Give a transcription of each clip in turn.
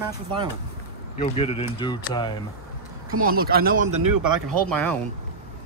match with Violent? You'll get it in due time. Come on, look, I know I'm the new, but I can hold my own.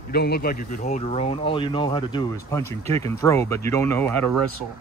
You don't look like you could hold your own. All you know how to do is punch and kick and throw, but you don't know how to wrestle.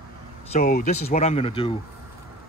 So this is what I'm gonna do.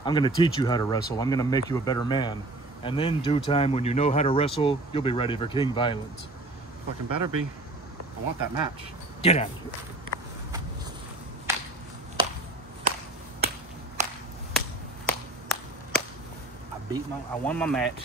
I'm gonna teach you how to wrestle. I'm gonna make you a better man. And then due time, when you know how to wrestle, you'll be ready for King Violence. Fucking better be. I want that match. Get out of here. Beat my, I won my match.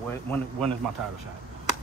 When, when, when is my title shot?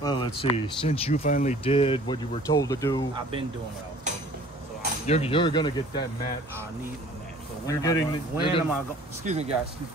Well, let's see. Since you finally did what you were told to do, I've been doing what I was told to do. So I'm, you're, you're gonna get that match. I need my match. So when You're am getting I the- going, when you're am gonna- I going? Excuse me, guys. Excuse-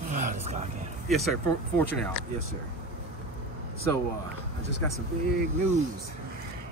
Oh, this guy again. Yes, sir. For, fortune out. Yes, sir. So, uh, I just got some big news.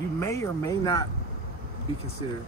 You may or may not be considered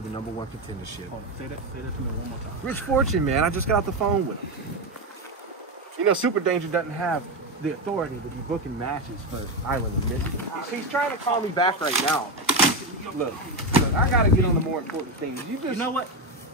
for the number one contendership. On, oh, say that, say that to me one more time. Rich Fortune, man. I just got off the phone with him. You know, Super Danger doesn't have the authority to be booking matches for Island of Mystery. He's, he's trying to call me back right now. Look, look, I gotta get on the more important things. You just You know what?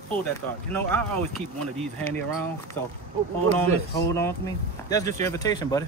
Hold that thought. You know, I always keep one of these handy around. So What- hold on, this? hold on to me. That's just your invitation, buddy.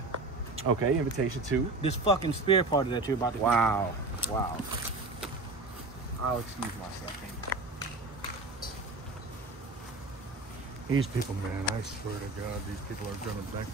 Okay, invitation two. This fucking spear party that you're about to. Wow, wow. I'll excuse myself. These people, man, I swear to God, these people are gonna back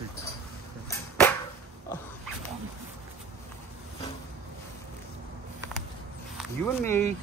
You and me,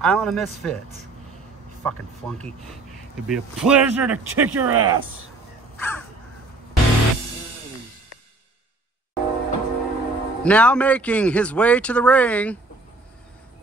Island of Misfits. You fucking flunky. It'd be a pleasure to kick your ass. Now making his way to the ring,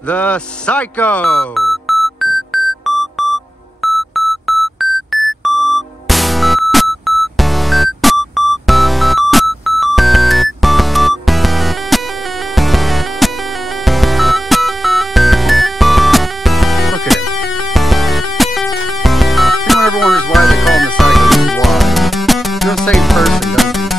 the Psycho.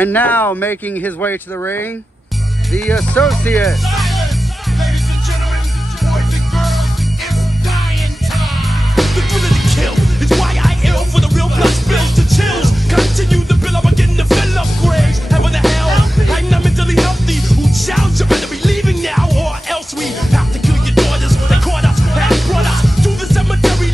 And now making his way to the ring, the associate.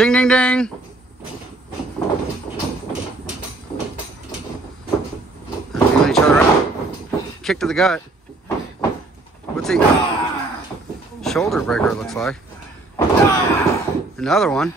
Ding, ding, ding. Feeling each other out. Kick to the gut. What's he? Shoulder breaker, looks like. Another one.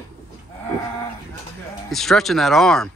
He's stretching that arm.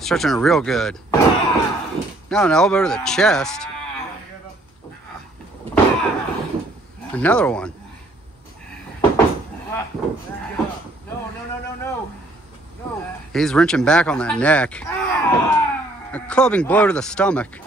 Stretching it real good. Now an elbow to the chest. Another one. No, no, no, no, no. He's wrenching back on that neck. A clubbing blow to the stomach.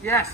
Yes.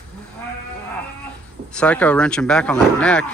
Psycho wrenching back on that neck.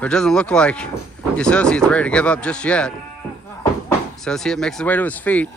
But it doesn't look like the associate's ready to give up just yet. Associate makes his way to his feet.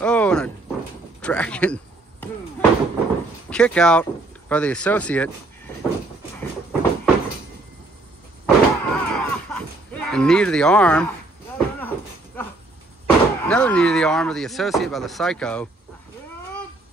Oh, and a dragon kick out by the associate. A knee to the arm. Another knee to the arm of the associate by the psycho.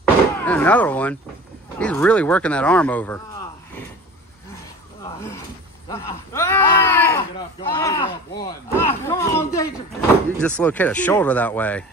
And another one. He's really working that arm over. You dislocate a shoulder that way.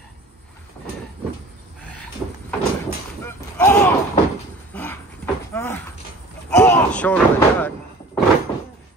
Shoulder to the gut.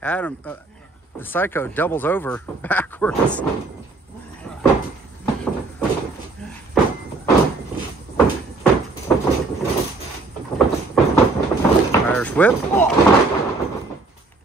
Adam, uh, the psycho doubles over backwards. Irish whip.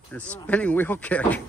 And a spinning wheel kick.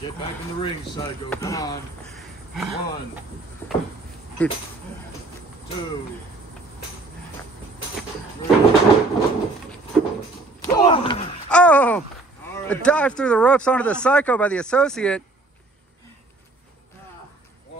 Get back in the ring, Psycho. Come on. One. Two. Oh! A dive through the ropes onto the Psycho by the associate.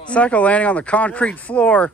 Psycho landing on the concrete floor.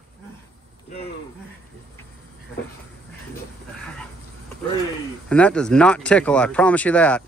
And that does not tickle, I promise you that.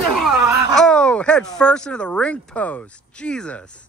Oh, head first into the ring post. Jesus.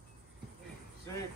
The.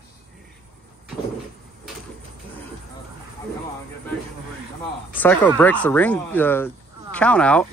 Psycho breaks the ring uh, count out.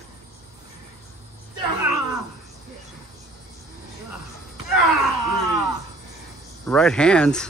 Right hands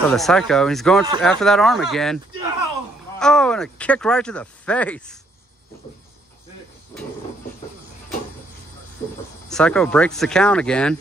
for the Psycho. He's going for, after that arm again. Oh, and a kick right to the face. Psycho breaks the count again.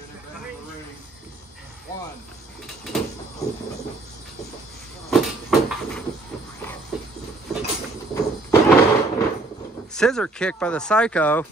Scissor kick by the Psycho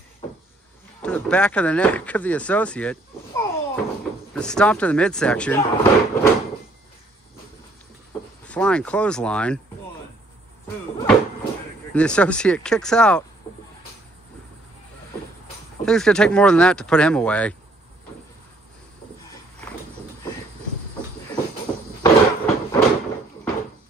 to the back of the neck of the associate. A stomp to the midsection. Flying clothesline. And the associate kicks out. I think it's going to take more than that to put him away.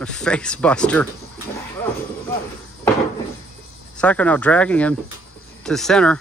A face buster. Psycho now dragging him to center.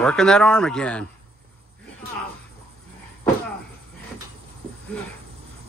Working that arm again.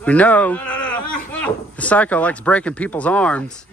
We know the Psycho likes breaking people's arms.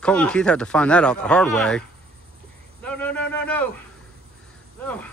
Colton Keith had to find that out the hard way. No, No, no, no, no, no!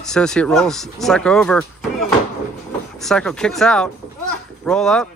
Associate rolls Psycho over. Psycho kicks out. Roll up.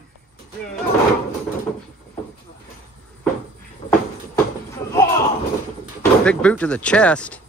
Big boot to the chest.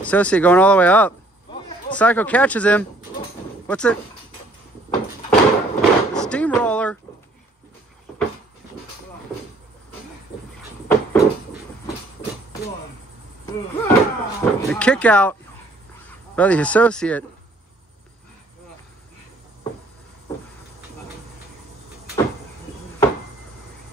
Associate going all the way up. Psycho catches him. What's it? Steamroller. The kick out by the associate.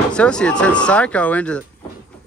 Associate sends Psycho into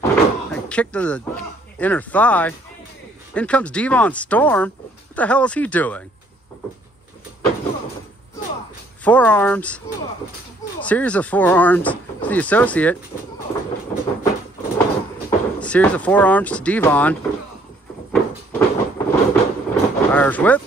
a kick to the inner thigh. In comes Devon Storm. What the hell is he doing? Forearms. Series of forearms to the associate. Series of forearms to Devon. Irish whip.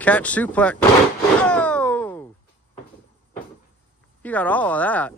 Catch suplex. Oh! You got all of that.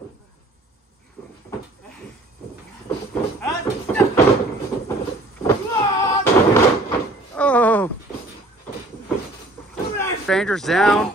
Oh! Fander's down.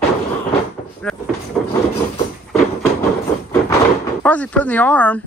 Why is he putting the arm?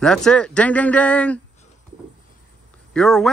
That's it. Ding, ding, ding. You're a winner.